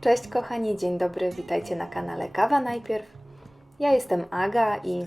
Cześć kochani, dzień dobry, witajcie na kanale Kawa Najpierw. Ja jestem Aga i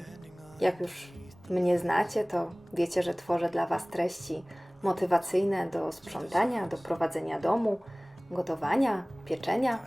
jak już mnie znacie, to wiecie, że tworzę dla Was treści motywacyjne do sprzątania, do prowadzenia domu, gotowania, pieczenia.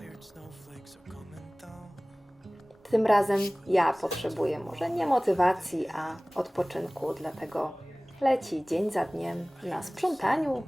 Tym razem ja potrzebuję może nie motywacji, a odpoczynku, dlatego leci dzień za dniem na sprzątaniu,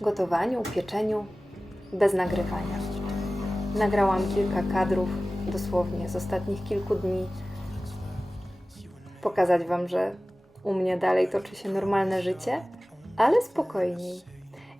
gotowaniu, pieczeniu bez nagrywania. Nagrałam kilka kadrów dosłownie z ostatnich kilku dni. Pokazać Wam, że u mnie dalej toczy się normalne życie, ale spokojniej.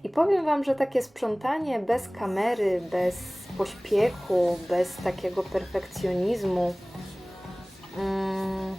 I powiem Wam, że takie sprzątanie bez kamery, bez pośpiechu, bez takiego perfekcjonizmu, mm,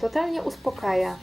totalnie uspokaja,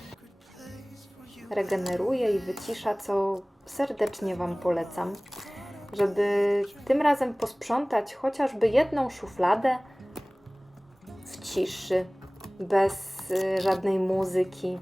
regeneruje i wycisza, co serdecznie Wam polecam, żeby tym razem posprzątać chociażby jedną szufladę w ciszy, bez y, żadnej muzyki,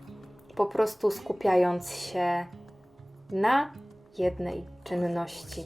po prostu skupiając się na jednej czynności.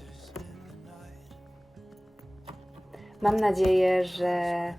Mam nadzieję, że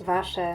Wasze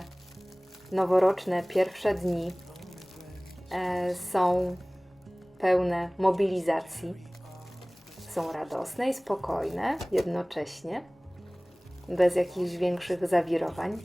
noworoczne pierwsze dni e, są pełne mobilizacji, są radosne i spokojne jednocześnie, bez jakichś większych zawirowań.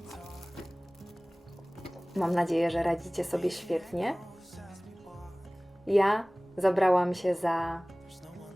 Mam nadzieję, że radzicie sobie świetnie. Ja zabrałam się za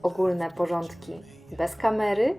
ogólne porządki bez kamery,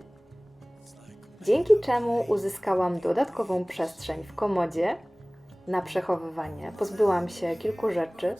dzięki czemu uzyskałam dodatkową przestrzeń w komodzie na przechowywanie. Pozbyłam się kilku rzeczy.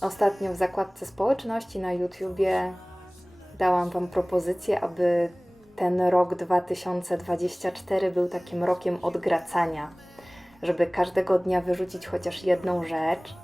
Ostatnio w zakładce społeczności na YouTubie dałam Wam propozycję, aby ten rok 2024 był takim rokiem odgracania, żeby każdego dnia wyrzucić chociaż jedną rzecz,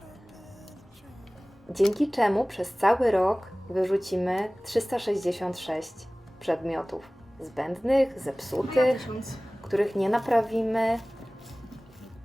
dzięki czemu przez cały rok wyrzucimy 366 przedmiotów zbędnych, zepsutych, których nie naprawimy,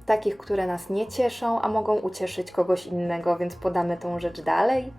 takich, które nas nie cieszą, a mogą ucieszyć kogoś innego, więc podamy tą rzecz dalej.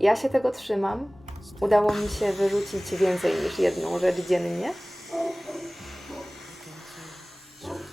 Ja się tego trzymam. Udało mi się wyrzucić więcej niż jedną rzecz dziennie.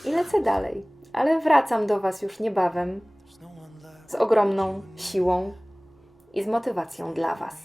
I lecę dalej, ale wracam do Was już niebawem z ogromną siłą i z motywacją dla Was.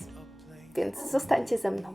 Więc zostańcie ze mną.